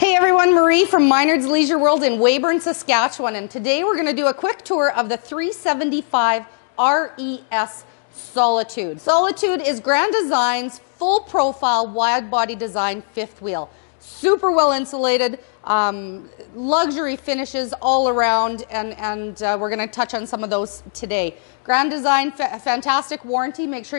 Hey everyone, Marie from Minard's Leisure World in Weyburn, Saskatchewan, and today we're going to do a quick tour of the 375 RES Solitude. Solitude is Grand Design's full profile wide body design fifth wheel. Super well insulated, um, luxury finishes all around, and, and uh, we're going to touch on some of those today. Grand Design, fa fantastic warranty. Make sure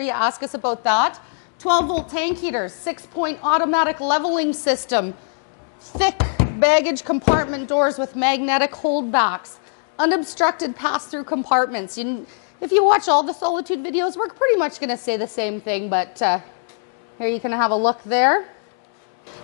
you ask us about that. 12 volt tank heaters, six point automatic leveling system, thick baggage compartment doors with magnetic holdbacks, unobstructed pass-through compartments. You, if you watch all the Solitude videos, we're pretty much going to say the same thing, but uh, here you can have a look there.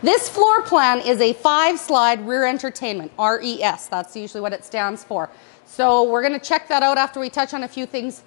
This floor plan is a five slide rear entertainment, RES. That's usually what it stands for. So we're going to check that out after we touch on a few things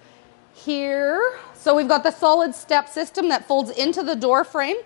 here. So we've got the solid step system that folds into the door frame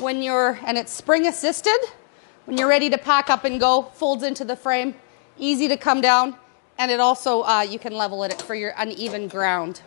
when you're, and it's spring assisted. When you're ready to pack up and go, folds into the frame, easy to come down, and it also, uh, you can level it for your uneven ground.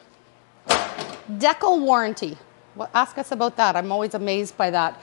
Decal warranty. Well, ask us about that. I'm always amazed by that.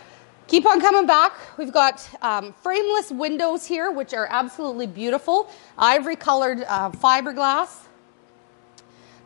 Keep on coming back. We've got um, frameless windows here, which are absolutely beautiful. Ivory colored uh, fiberglass.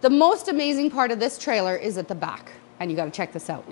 The most amazing part of this trailer is at the back, and you gotta check this out.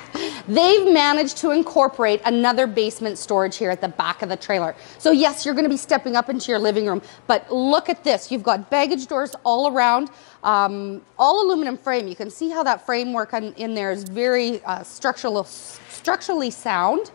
They've managed to incorporate another basement storage here at the back of the trailer. So yes, you're gonna be stepping up into your living room, but look at this. You've got baggage doors all around, um, all aluminum frame. You can see how that framework in, in there is very uh, structural, structurally sound.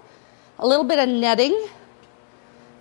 A little bit of netting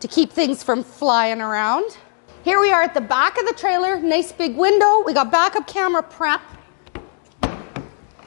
to keep things from flying around. Here we are at the back of the trailer, nice big window. We got backup camera prep.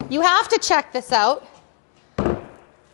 You have to check this out.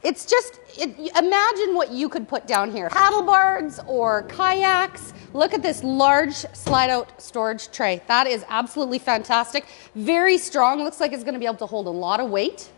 It's just, it, imagine what you could put down here. Paddle boards or kayaks. Look at this large slide out storage tray. That is absolutely fantastic. Very strong, looks like it's gonna be able to hold a lot of weight.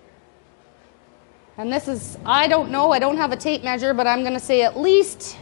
And this is, I don't know, I don't have a tape measure, but I'm gonna say at least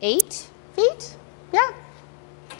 eight feet, yeah,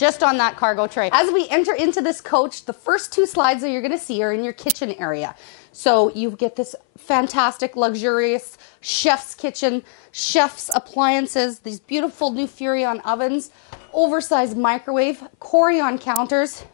just on that cargo tray. As we enter into this coach, the first two slides that you're gonna see are in your kitchen area. So you get this fantastic, luxurious chef's kitchen, chef's appliances, these beautiful new Furrion ovens, oversized microwave, Corian counters.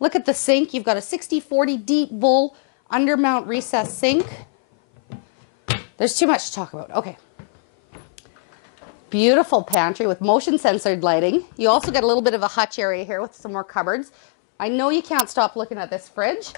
Look at the sink. You've got a 60-40 deep bowl undermount recessed sink. There's too much to talk about. Okay. Beautiful pantry with motion censored lighting. You also get a little bit of a hutch area here with some more cupboards. I know you can't stop looking at this fridge.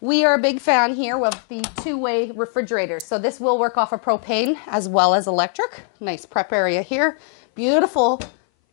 We are a big fan here of the two-way refrigerators. So this will work off of propane as well as electric. Nice prep area here. Beautiful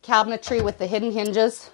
cabinetry with the hidden hinges.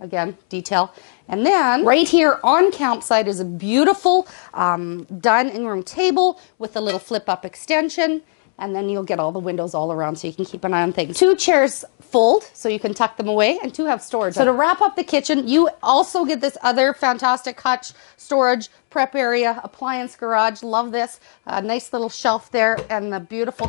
Again, detail. And then right here on campsite is a beautiful um, dining room table with a little flip up extension and then you'll get all the windows all around so you can keep an eye on things. Two chairs fold so you can tuck them away and two have storage. So to wrap up the kitchen, you also get this other fantastic hutch storage prep area, appliance garage. Love this. A nice little shelf there and the beautiful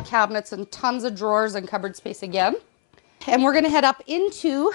cabinets and tons of drawers and cupboard space again. And we're gonna head up into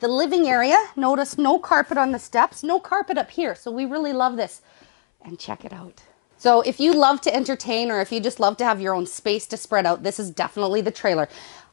the living area. Notice no carpet on the steps, no carpet up here. So we really love this. And check it out. So if you love to entertain or if you just love to have your own space to spread out, this is definitely the trailer.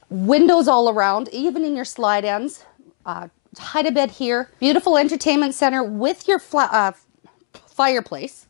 Windows all around, even in your slide ends. Uh, hide a bed here. Beautiful entertainment center with your uh, fireplace.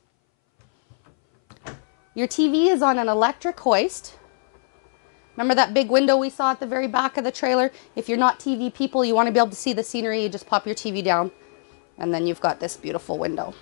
Your TV is on an electric hoist. Remember that big window we saw at the very back of the trailer? If you're not TV people, you want to be able to see the scenery, you just pop your TV down and then you've got this beautiful window.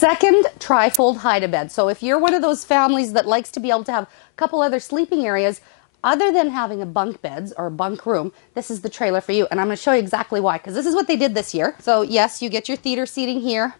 Second, trifold hide-a-bed. So if you're one of those families that likes to be able to have a couple other sleeping areas, other than having a bunk beds or a bunk room, this is the trailer for you. And I'm going to show you exactly why, because this is what they did this year. So yes, you get your theater seating here.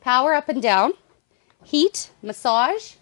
Power up and down. Heat, massage.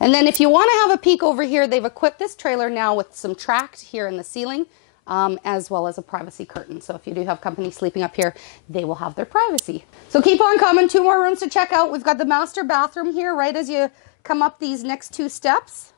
And then if you want to have a peek over here, they've equipped this trailer now with some tract here in the ceiling um, as well as a privacy curtain. So if you do have company sleeping up here, they will have their privacy. So keep on coming, two more rooms to check out. We've got the master bathroom here right as you come up these next two steps.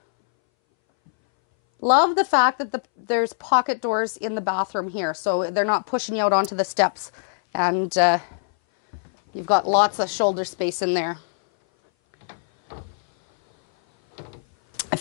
Love the fact that the, there's pocket doors in the bathroom here, so they're not pushing you out onto the steps. And uh, you've got lots of shoulder space in there.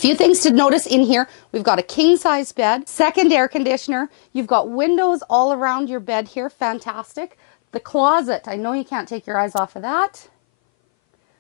Few things to notice in here. We've got a king size bed, second air conditioner. You've got windows all around your bed here. Fantastic. The closet, I know you can't take your eyes off of that.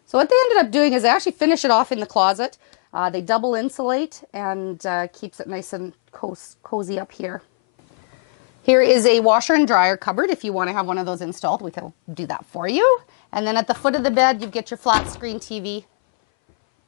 So what they ended up doing is they actually finish it off in the closet. Uh, they double insulate and uh, keeps it nice and cozy up here. Here is a washer and dryer cupboard. If you want to have one of those installed, we can do that for you. And then at the foot of the bed, you get your flat screen TV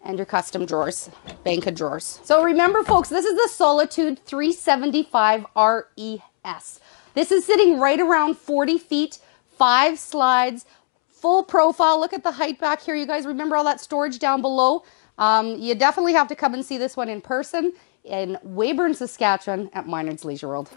and your custom drawers, bank of drawers. So remember folks, this is the Solitude 375 RES. This is sitting right around 40 feet, five slides, full profile. Look at the height back here. You guys remember all that storage down below? Um, you definitely have to come and see this one in person in Weyburn, Saskatchewan at Minard's Leisure World.